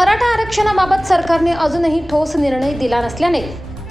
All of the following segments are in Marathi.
मराठा आरक्षणाबाबत सरकारने अजूनही ठोस निर्णय दिला नसल्याने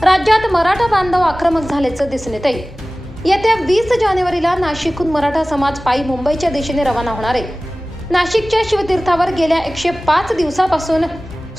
राज्यात मराठा बांधव आक्रमक झाल्याचं दिसून येत आहे येत्या वीस जानेवारीला नाशिकहून मराठा समाज पायी मुंबईच्या दिशेने रवाना होणार आहे. नाशिकच्या शिवतीर्थावर गेल्या एकशे पाच दिवसापासून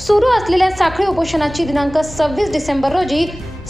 सुरू असलेल्या साखळी उपोषणाची दिनांक सव्वीस डिसेंबर रोजी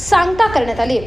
सांगता करण्यात आली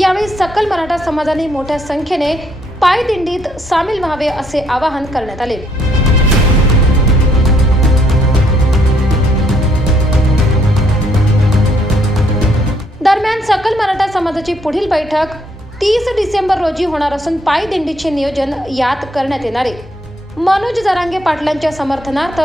यावेळी सकल मराठा समाजाने मोठ्या संख्येने पायदिंडीत सामील व्हावे असे आवाहन करण्यात आले. सकल मराठा समाजाची पुढील बैठक तीस डिसेंबर रोजी होणार असून पायदिंडीचे नियोजन यात करण्यात येणार आहे. मनोज जरांगे पाटलांच्या समर्थनार्थ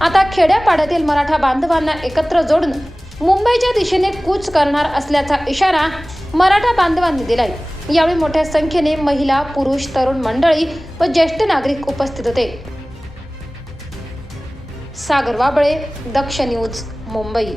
आता खेड्यापाड्यातील मराठा बांधवांना एकत्र जोडून मुंबईच्या दिशेने कूच करणार असल्याचा इशारा मराठा बांधवांनी दिलाय. यावेळी मोठ्या संख्येने महिला पुरुष तरुण मंडळी व ज्येष्ठ नागरिक उपस्थित होते. सागर वाबळे दक्ष न्यूज मुंबई.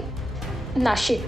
नाशिक.